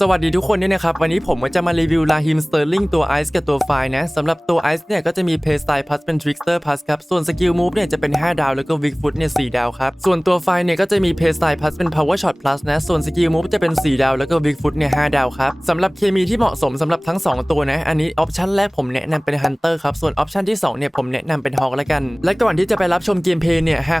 สวัสดีทุกคนด้วยนะครับ วันนี้ผมก็จะมารีวิวลาฮิมสเตอร์ลิงตัวไอซ์กับตัวไฟนะสำหรับตัวไอซ์เนี่ยก็จะมีเพย์สไตล์พัสเป็นทริกสเตอร์พัสครับ ส่วนสกิลมูฟเนี่ยจะเป็น 5 ดาว แล้วก็วิกฟุตเนี่ยสดาวครับ ส่วนตัวไฟเนี่ยก็จะมีเพย์สไตล์พัสเป็น power shot plus นะ ส่วนสกิลมูฟจะเป็น 4 ดาว แล้วก็วิกฟุตเนี่ย5ดาวครับสำหรับเคมีที่เหมาะสมสำหรับทั้ง 2 ตัวนะ อันนี้ออปชันแรกผมแนะนำเป็นฮันเตอร์ครับส่วนออปชันที่สองเนี่ยผมแนะนำเป็นฮอกแล้วกัน และก่อนที่จะไปรับชมเกมเพย์เนี่ยหาก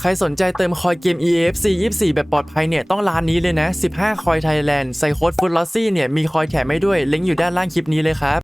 ใครสนใจเติมคอยเกม EFC 24 แบบปลอดภัยเนี่ยต้องร้านนี้เลยนะ 15 คอยไทยแลนด์ใส่โค้ดฟุตลอซี่เนี่ยมีคอยแถมให้ด้วยลิงก์อยู่ด้านล่างคลิปนี้เลยครับ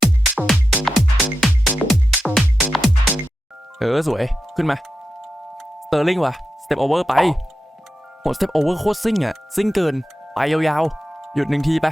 เออสวยขึ้นมาสเตอร์ลิงว่ะสเต็ปโอเวอร์ไปโหสเต็ปโอเวอร์โคตรซิ่งอะซิ่งเกิน ไปยาวๆ หยุดหนึ่งทีไป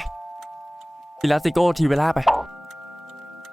อิลาสติโกทีเวล่าไป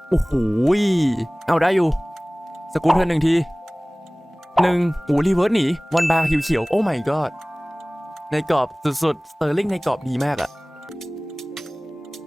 โอ้โหเอาได้อยู่ สกูตเทิร์นหนึ่งทีหนึ่งโอ้รีเวิร์สหนีวันบาร์เขียวๆโอ้ my god ในกรอบสุดๆ สเตอร์ลิงในกรอบดีมากอะ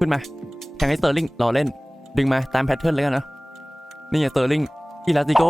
ขึ้นมาแทงให้สเตอร์ลิงรอเล่น ดึงมาตามแพทเทิร์นเลยกันเนะนี่ไงสเตอร์ลิงอีลาติโก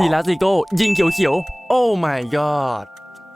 อีลาติโกยิงเขียวๆ โอ้ my god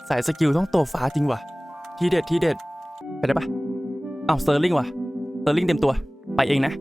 สายสกิลต้องตัวฟ้าจริงว่ะ ทีเด็ดทีเด็ดไปได้ปะอ้าวสเตอร์ลิงว่ะสเตอร์ลิงเต็มตัวไปเองนะ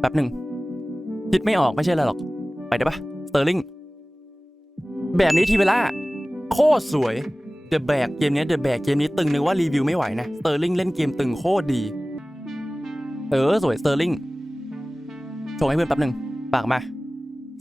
แป๊บหนึ่งคิดไม่ออกไม่ใช่อะไรหรอก ไปได้ปะสเตอร์ลิงแบบนี้ทีเวลา โคตรสวย เดอะแบกเกมนี้เดอะแบกเกมนี้ตึงนึกว่ารีวิวไม่ไหวนะสเตอร์ลิงเล่นเกมตึงโคตรดี เออ สวยสเตอร์ลิงโชว์ให้เพื่อนแป๊บหนึ่งปากมา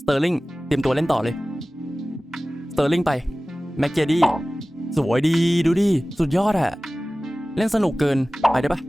สเตอร์ลิงเตรียมตัวเล่นต่อเลยสเตอร์ลิงไปแม็กเจดี้สวยดีดูดิ สุดยอดอะเล่นสนุกเกิน ไปได้ปะ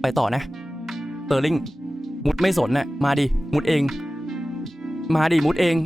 ไปต่อนะสเตอร์ลิงมุดไม่สนน่ะมาดิ มุดเอง มาดิ มุดเอง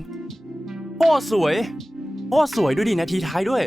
โคตรสวย โคตรสวยดูดินาทีท้ายด้วย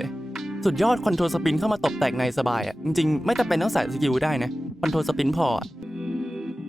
สุดยอดคอนโทรลสปินเข้ามาตบแตกในสบายอะ จริงๆ ไม่จำเป็นต้องใส่สกิลได้นะคอนโทรลสปินพอ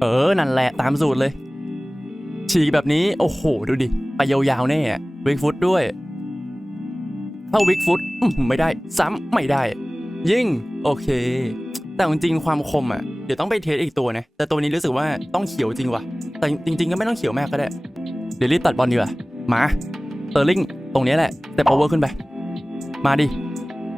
เออ นั่นแหละตามสูตรเลย ฉีกแบบนี้ โอ้โห ดูดิ ไปยาวๆแน่อะวิกฟุตด้วยถ้าวิกฟุตไม่ได้ ซ้ำไม่ได้ ยิ่ง โอเค แต่จริงๆความคมอะเดี๋ยวต้องไปเทสอีกตัวนะ แต่ตัวนี้รู้สึกว่าต้องเขียวจริงว่ะ แต่จริง ๆ ก็ไม่ต้องเขียวมากก็ได้ เดี๋ยวรีบตัดบอลดีกว่ามาเตอร์ลิง ตรงนี้แหละสเต็ปโอเวอร์ขึ้นไป มาดิ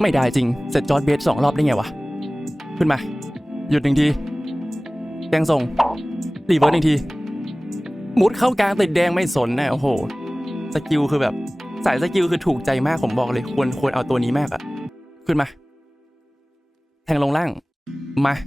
ไม่ได้จริง เสร็จจอร์ดเบสสองรอบได้ไงวะ ขึ้นมา หยุดหนึ่งที แกงส่ง รีเวิร์สหนึ่งที มุดเข้ากลางติดแดงไม่สนนะโอ้โห สกิลคือแบบ สายสกิลคือถูกใจมากผมบอกเลย ควรควรเอาตัวนี้มากอะขึ้นมา แทงลงล่าง มาส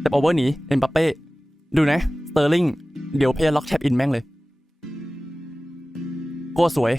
เต็ปโอเวอร์หนีเอ็มบัปเป้ ดูนะสเตอร์ลิง เดี๋ยวเพย์ล็อกแท็บอินแม่งเลย โกสวย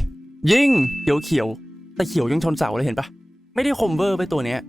ยิ่งเขียวเขียวแต่เขียวยังชนเสาเลยเห็นปะไม่ได้คมเวอร์ไปตัวเนี้ย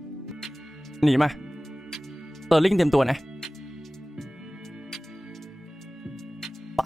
หนีมาเตอร์ลิงเต็มตัวนะ ไป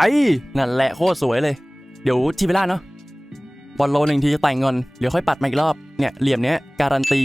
นั่นแหละโคตรสวยเลย เดี๋ยวทีเวลาเนาะบอลโลหนึ่งทีจะแต่งเงินเดี๋ยวค่อยปัดมาอีกรอบเนี่ยเหลี่ยมเนี้ยการันตี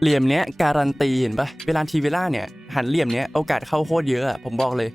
เหลี่ยมเนี้ยการันตีเห็นปะเวลาทีเวลาเนี่ยหันเหลี่ยมเนี้ยโอกาสเข้าโคตรเยอะอะผมบอกเลย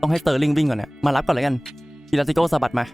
ต้องให้เตอร์ลิงวิ่งก่อนนะมารับก่อนเลยกันอิลาติโกสะบัดมา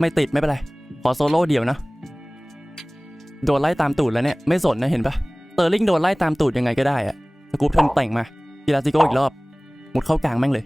ไม่ติดไม่เป็นไร ขอโซโล่เดียวนะ โดนไล่ตามตูดแล้วเนี่ย ไม่สนนะเห็นปะเตอร์ลิงโดนไล่ตามตูดยังไงก็ได้อะสกูปทนแต่งมาอิลาติโกอีกรอบ มุดเข้ากลางแม่งเลย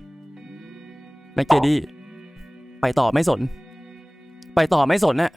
แม็กเกดี้ไปต่อไม่สน ไปต่อไม่สนน่ะ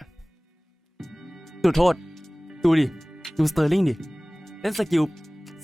จุดโทษ ดูดิ ดูสเตอร์ลิงดิ เล่นสกิล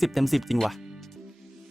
สิบเต็มสิบจริงวะ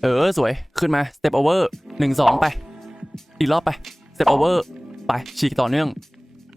เออ สวย ขึ้นมาสเต็ปโอเวอร์หนึ่งสองไป อีกรอบไปสเต็ปโอเวอร์ไปฉีกต่อเนื่อง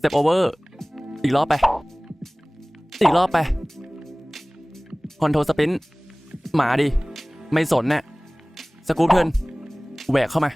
ต็ปโอเวอร์อีกรอบไป อีกรอบไปคอนโทรสปินหมาดิ ไม่สนเน่ะสกูปเทิร์นแหวกเข้ามา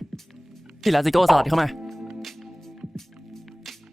ที่ลาซิโก้สลัดเข้ามา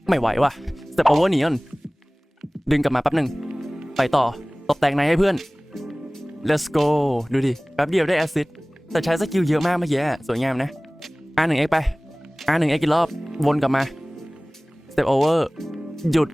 ไม่ไหวว่ะสเต็ปโอเวอร์หนีก่อนดึงกลับมาแป๊บหนึ่งไปต่อตบแต่งในให้เพื่อน let's go ดูดิ แป๊บเดียวได้แอสซิสแต่ใช้สกิลเยอะมากเมื่อกี้สวยงามนะ R1X ไป R1X อีกรอบ วนกลับมา step over หยุด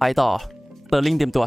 ไปต่อเตอร์ลิงเตรียมตัว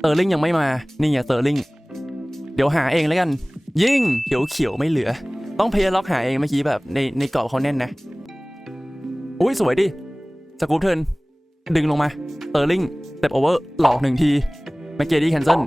เตอร์ลิงยังไม่มานี่ไงเตอร์ลิงเดี๋ยวหาเองแล้วกัน ยิ่งเขียวเขียวไม่เหลือ ต้องพยายามล็อกหาเองเมื่อกี้แบบในในกรอบเขาแน่นนะอุ้ยสวยดิสกูปเทิร์นดึงลงมาเตอร์ลิงสเต็ปโอเวอร์หลอกหนึ่งทีแมกเกดี้แคนเซิล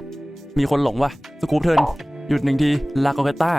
มีคนหลงว่ะสกูปเทิร์นหยุดหนึ่งทีลาโกเกต้า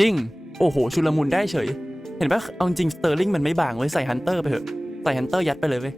ยิ่งโอ้โหชุลมุนได้เฉย เห็นปะเอาจริงสเตอร์ลิงมันไม่บางเว้ยใส่ฮันเตอร์ไปเถอะ ใส่ฮันเตอร์ยัดไปเลยเว้ย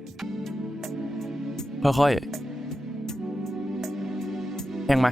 ค่อยๆแทงมา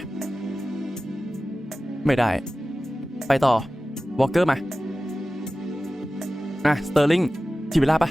ไม่ได้ ไปต่อวอลเกอร์มา อะ สเตอร์ลิงทีเวล่าปะ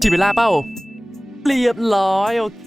ทีเวล่าเป้า เรียบร้อย โอเค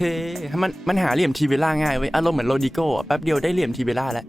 มันมันหาเหลี่ยมทีเวล่าง่ายเว้ยอารมณ์เหมือนโรดิโก้อะแป๊บเดียวได้เหลี่ยมทีเวล่าแล้ว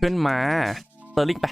ขึ้นมาสเตอร์ลิงไป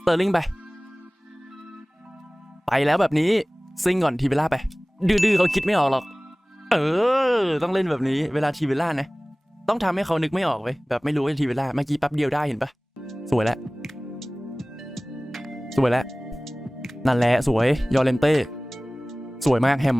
สเตอร์ลิงไป ไปแล้วแบบนี้ซิงก่อนทีเวล่าไป ดื้อๆเขาคิดไม่ออกหรอก เออ ต้องเล่นแบบนี้เวลาทีเวล่านะ ต้องทำให้เขานึกไม่ออกเว้ยแบบไม่รู้ว่าทีเวล่าเมื่อกี้แป๊บเดียวได้เห็นปะสวยแล้วสวยแล้วนั่นแหละสวยยอร์เลนเต้ สวยมากแฮม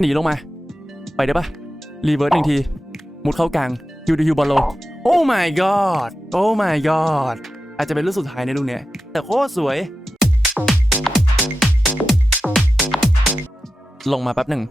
หนีลงมา ไปได้ปะรีเวิร์สหนึ่งที มุดเข้ากลางยูดูยูบอลโล โอ้ my god โอ้ my god อาจจะเป็นลูกสุดท้ายในลูกเนี้ย แต่โคตรสวย ลงมาแป๊บหนึ่ง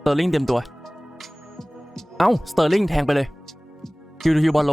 สเตอร์ลิงเตรียมตัว เอ้า สเตอร์ลิงแทงไปเลย คิวคิวบอลโล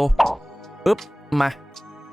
ปึ๊บ มา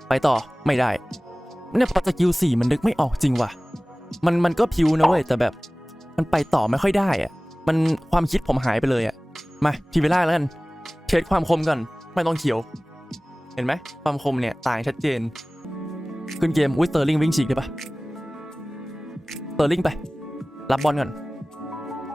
ไปต่อไม่ได้เนี่ยพอสกิลสี่มันนึกไม่ออกจริงว่ะ มันมันก็พิวนะเว้ย แต่แบบ มันไปต่อไม่ค่อยได้อะมันความคิดผมหายไปเลยอะมาทีเวล่าแล้วกันเทสความคมก่อนไม่ต้องเขียว เห็นไหมความคมเนี่ยต่างชัดเจน ขึ้นเกมอุ้ยสเตอร์ลิงวิ่งฉีกได้ปะสเตอร์ลิงไป รับบอลก่อน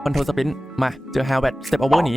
คอนโทรลสปินมา เจอฮาวเวิร์ดสเต็ปโอเวอร์หนี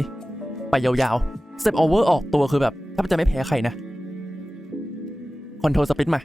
ไปยาวๆ สเต็ปโอเวอร์ออกตัวคือแบบถ้าจะไม่แพ้ใครนะ คอนโทรลสปินมา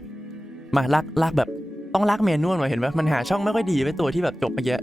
มาลากลากแบบต้องลากเมนนวลมาเห็นไหมมันหาช่องไม่ค่อยดีไว้ตัวที่แบบจบมาเยอะ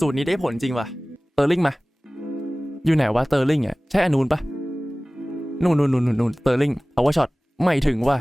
สูตรนี้ได้ผลจริงวะเตอร์ลิงมา อยู่ไหนวะเตอร์ลิงอะใช่อนูนปะนู่นนู่นนู่นนู่นเตอร์ลิงเอาว่าช็อตไม่ถึงว่ะ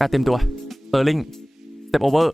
อะเต็มตัวเตอร์ลิงสเต็ปโอเวอร์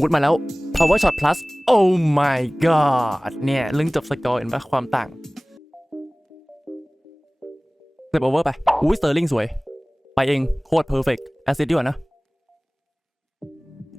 มุดมาแล้ว power shot plus oh my god เนี่ยเรื่องจบสกอร์เห็นปะความต่างสเต็ปโอเวอร์ไปอุ้ยสเตอร์ลิงสวย ไปเองโคตรเพอร์เฟกต์แอซิดดีกว่านะ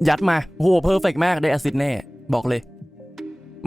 ยัดมาโหเพอร์เฟกต์มากได้แอซิดแน่ บอกเลย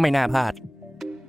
ไม่น่าพลาด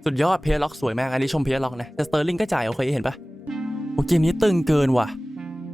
สุดยอดเพลย์ล็อกสวยมาก อันนี้ชมเพลย์ล็อกนะ แต่สเตอร์ลิงก็จ่ายโอเคเห็นปะโอเกมนี้ตึงเกินว่ะ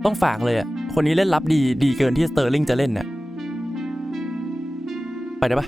ต้องฝากเลยอะ คนนี้เล่นรับดีดีเกินที่สเตอร์ลิงจะเล่นน่ะ ไปได้ปะ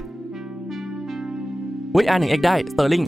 อุ้ยอาหนึ่งเอ็กได้สเตอร์ลิง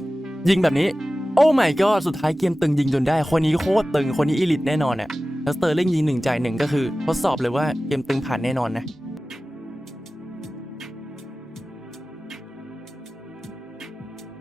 ยิงแบบนี้ โอ้ my god สุดท้ายเกมตึงยิงจนได้ คนนี้โคตรตึง คนนี้อีลิตแน่นอนน่ะแล้วสเตอร์ลิงยิงหนึ่งจ่ายหนึ่งก็คือทดสอบเลยว่าเกมตึงผ่านแน่นอนนะ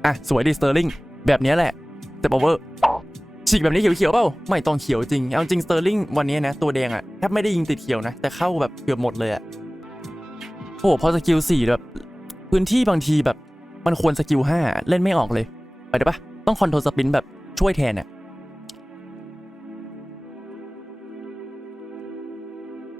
อะสวยดีสเตอร์ลิงแบบนี้แหละเต็ปโอเวอร์ ฉีกแบบนี้เขียวๆเปล่าไม่ต้องเขียวจริงเอาจริงสเตอร์ลิงวันนี้นะตัวแดงอะแทบไม่ได้ยิงติดเขียวนะแต่เข้าแบบเกือบหมดเลยอะโอ้โหพอสกิลสี่แบบพื้นที่บางทีแบบมันควรสกิลห้าเล่นไม่ออกเลย ไปได้ปะต้องคอนโทรลสปินแบบช่วยแทนเนี่ย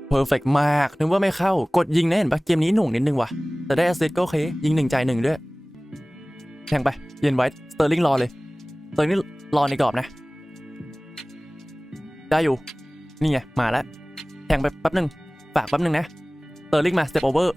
เพอร์เฟกมาก นึกว่าไม่เข้ากดยิงนะเห็นปะเกมนี้หนุ่งนิดนึงว่ะ แต่ได้แอสซิสก็โอเค ยิงหนึ่งใจหนึ่งด้วยแทงไป เย็นไว้สเตอร์ลิงรอเลยสเตอร์ลิงรอในกรอบนะ ได้อยู่ นี่ไง มาแล้วแทงไปแป๊บหนึ่งฝากแป๊บหนึ่งนะเตอร์ลิงมาสเต็ปโอเวอร์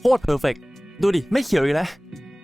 โคตรเพอร์เฟกดูดิ ไม่เขียวอีกแล้ว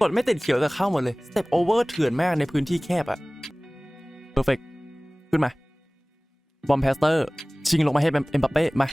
กดไม่ติดเขียวแต่เข้าหมดเลยสเต็ปโอเวอร์เถื่อนมากในพื้นที่แคบอะเพอร์เฟกขึ้นมา บอมแพสเตอร์ ชิงลงมาให้เอ็มบัปเป้มา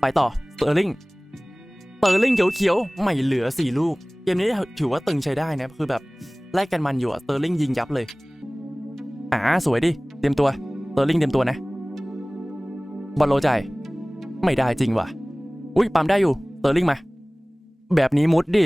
ไปต่อเตอร์ลิงเตอร์ลิงเขียวๆ ไม่เหลือสี่ลูก เกมนี้ถือว่าตึงใช้ได้นะ คือแบบ แลกกันมันอยู่อะเตอร์ลิงยิงยับเลย อ่าสวยดิ เตรียมตัวเตอร์ลิงเตรียมตัวนะ บอลโลใจ ไม่ได้จริงว่ะ อุ้ยปั๊มได้อยู่ เตอร์ลิงมา แบบนี้มุดดิ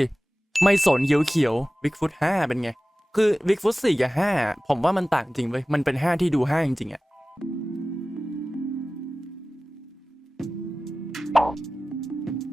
ไม่สนเขียวเขียววิกฟุตห้าเป็นไง คือวิกฟุตสี่กับห้าผมว่ามันต่างจริงเว้ย มันเป็นห้าที่ดูห้าจริงๆอะ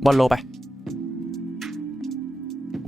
บอลโลไป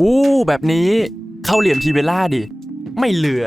อู้แบบนี้เข้าเหลี่ยมทีเวล่าดิ ไม่เหลือ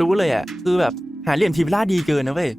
รู้เลยอะคือแบบหาเหลี่ยมทีเวล่าดีเกินนะเว้ย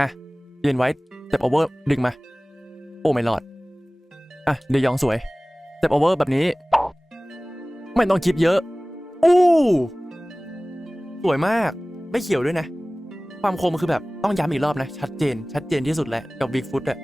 อะเรียนไว้เต็ปโอเวอร์ดึงมา โอ้ไม่รอด อะเดยองสวยเต็ปโอเวอร์แบบนี้ ไม่ต้องคิดเยอะ อู้สวยมากไม่เขียวด้วยนะ ความคมคือแบบต้องย้ำอีกรอบนะ ชัดเจน ชัดเจนที่สุดแล้วกับบิ๊กฟุตอะ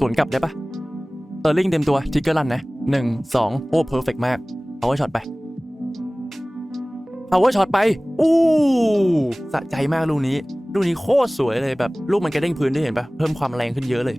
สวนกลับได้ปะเตอร์ลิงเต็มตัวทิกเกอร์ลันนะ หนึ่งสองโอ้เพอร์เฟกมาก power shot ไป power shot ไป อู้สะใจมากลูกนี้ ลูกนี้โคตรสวยเลยแบบ ลูกมันกระเด้งพื้นได้เห็นปะเพิ่มความแรงขึ้นเยอะเลย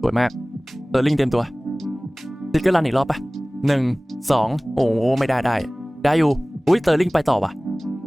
สวยมากเตอร์ลิงเต็มตัวติ๊กเกอร์รันอีกรอบปะหนึ่งสองโอ้ไม่ได้ได้ ได้อยู่ อุ้ยเตอร์ลิงไปต่อว่ะ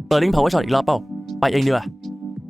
เตอร์ลิงพาวเวอร์ช็อตอีกรอบเปล่า ไปเองดีกว่า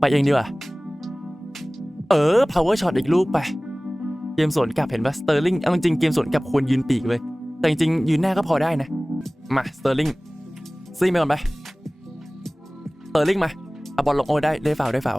ไปเองดีกว่า เออพาวเวอร์ช็อตอีกลูกไป เกมสวนกลับเห็นปะสเตอร์ลิงเอาจริงเกมสวนกลับควรยืนปีกเลย แต่จริงยืนหน้าก็พอได้นะ มาสเตอร์ลิงซีไปก่อนไปสเตอร์ลิงมาเอาบอลลงโอ้ได้ได้ฟาวได้ฟาว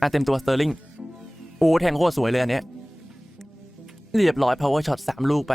อะเต็มตัวสเตอร์ลิงโอ้แทงโคตรสวยเลยอันเนี้ยเรียบร้อย power shot สามลูกไป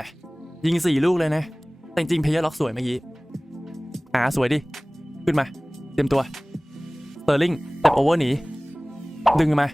ยิงสี่ลูกเลยนะ แต่จริงเพย์ล็อกสวยเมื่อกี้อ่าสวยดิ ขึ้นมา เต็มตัวสเตอร์ลิงเต็บโอเวอร์หนี ดึงมา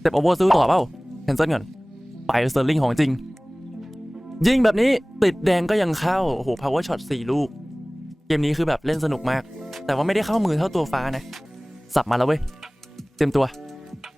เต็บโอเวอร์ซื้อต่อเปล่าแคนเซิลก่อนไปสเตอร์ลิงของจริง ยิงแบบนี้ติดแดงก็ยังเข้า โอ้โห power shot สี่ลูก เกมนี้คือแบบเล่นสนุกมาก แต่ว่าไม่ได้เข้ามือเท่าตัวฟ้านะ สับมาแล้วเว้ย เตรียมตัว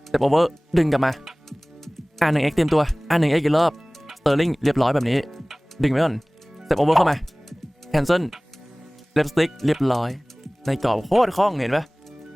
เต็บโอเวอร์ดึงกลับมาอ่าหนึ่งเอ็กเตรียมตัวอ่าหนึ่งเอ็กอีกรอบสเตอร์ลิงเรียบร้อยแบบนี้ ดึงไว้ก่อนเต็บโอเวอร์เข้ามาแคนเซิลเลฟสติ๊กเรียบร้อย ในกรอบโคตรคล่องเห็นปะ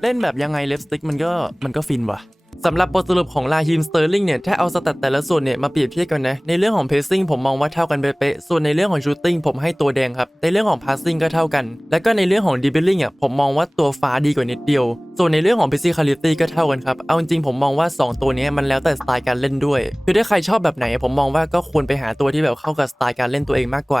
เล่นแบบยังไงเลฟสติ๊กมันก็มันก็ฟินว่ะสำหรับบทสรุปของลาฮิมสเตอร์ลิงเนี่ย ถ้าเอาสแตทแต่ละส่วนเนี่ย มาเปรียบเทียบกันนะ ในเรื่องของเพ c ซิ่งผมมองว่าเท่ากันเป๊ะๆส่วนในเรื่องของชูตติ้งผมให้ตัวแดงครับ ในเรื่องของพาสซิ่งก็เท่ากัน แล้วก็ในเรื่องของดิบเบิลลิงอะผมมองว่าตัวฟ้าดีกว่านิดเดียว ส่วนในเรื่องของฟิสิคาลิตี้ก็เท่ากันครับ เอาจริงผมมองว่า 2 ตัวนี้มันแล้วแต่สไตล์การเล่นด้วย คือถ้าใครชอบแบบไหน ผมมองว่าก็ควรไปหาตัวที่แบบเข้ากับสไตล์การเล่นตัวเองมากกว่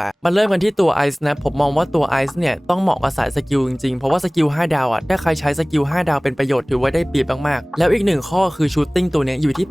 ามาเริ่มกันที่ตัวไอซ์นะ ผมมองว่าตัวไอซ์เนี่ยต้องเหมาะกับสายสกิลจริงๆ เพราะว่าสกิล5ดาวอะ ถ้าใครใช้สกิล5ดาวเป็นประโยชน์ถือว่าได้เปรียบมากๆ แล้วอีกหนึ่งข้อคือชูตติ้งตัวนี้อยู่ที่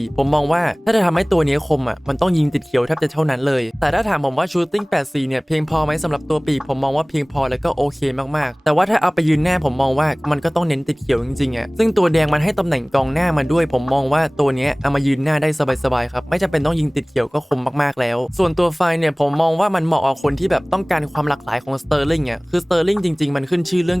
84 ผมมองว่าถ้าจะทำให้ตัวนี้คมอะมันต้องยิงติดเขียวแทบจะเท่านั้นเลย แต่ถ้าถามผมว่าชูตติ้ง84 เนี่ยเพียงพอไหมสำหรับตัวปีผมมองว่าเพียงพอแล้วก็โอเคมากๆ แต่ว่าถ้าเอาไปยืนหน้าผมมองว่ามันก็ต้องเน้นติดเขียวจริงๆอะซึ่งตัวแดงมันให้ตำแหน่งกองหน้ามาด้วย ผมมองว่าตัวนี้เอามายืนหน้าได้สบายๆครับไม่จำเป็นต้องยิงติดเขียวก็คมมากๆแล้ว ส่วนตัวไฟเนี่ยผมมองว่ามันเหมาะกับคนที่แบบต้องการความหลากหลายของสเตอร์ลิงอะคือสเตอร์ลิงจริงๆ มันขึ้นชื่อเรื่อง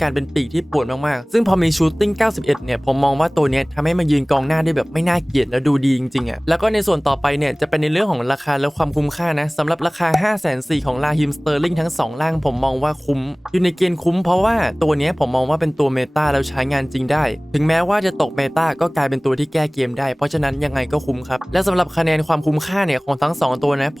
การเป็นปีกที่ปวดมากๆซึ่งพอมีชูตติ้ง 91 เนี่ยผมมองว่าตัวนี้ทำให้มันยืนกองหน้าได้แบบไม่น่าเกลียดแล้วดูดีจริงๆอะแล้วก็ในส่วนต่อไปเนี่ยจะเป็นในเรื่องของราคาและความคุ้มค่านะสำหรับราคา5 4 0 0 0ของลาฮิมสเตอร์ลิงทั้ง2ล่างผมมองว่าคุ้มอยู่ในเกณฑ์คุ้มเพราะว่าตัวนี้ผมมองว่าเป็นตัวเมตาแล้วใช้งานจริงได้ ถึงแม้ว่าจะตกเมตาก็กลายเป็นตัวที่แก้เกมได้ เพราะฉะนั้นยังไงก็คุ้มครับ และสำหรับคะแนนความคุ้มค่าเนี่ยของทั้ง 2 ตัวนะ ผ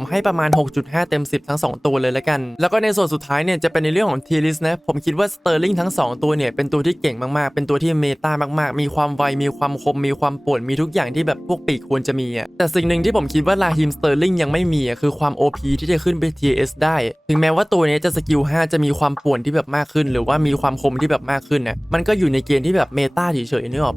มให้ประมาณ 6.5 เต็ม 10 ทั้ง 2 ตัวเลยละกัน แล้วก็ในส่วนสุดท้ายเนี่ยจะเป็นในเรื่องของทีลิสนะ ผมคิดว่าสเตอร์ลิงทั้ง 2 ตัวเนี่ยเป็นตัวที่เก่งมากๆ เป็นตัวที่เมตามากๆ มีความไว มีความคม มีความปวนมีทุกอย่างที่แบบพวกปีกควรจะมีอะ แต่สิ่งหนึ่งที่ผมคิดว่าลาฮิมสเตอร์ลิงยังไม่มีอะคือความ OP ที่จะขึ้นไป TS ได้ ถึงแม้ว่าตัวนี้จะสกิล5จะมีความป่วนที่แบบมากขึ้น หรือว่ามีความคมที่แบบมากขึ้นนะมันก็อยู่ในเกณฑ์ที่แบบเมตาเฉยๆนึกออก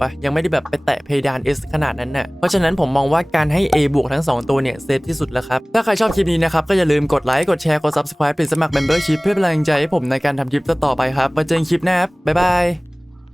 ปะยังไม่ได้แบบไปแตะเพดาน S ขนาดนั้นน่ะเพราะฉะนั้นผมมองว่าการให้ A บวกทั้ง 2 ตัวเนี่ยเซฟที่สุดแล้วครับถ้าใครชอบคลิปนี้นะครับก็อย่าลืมกดไลค์กดแชร์กด subscribe เป็นสมัคร membership เพื่อเป็นแรงใจให้ผมในการทำคลิปต่อๆไปครับมาเจอกันคลิปหน้าครับบ๊ายบาย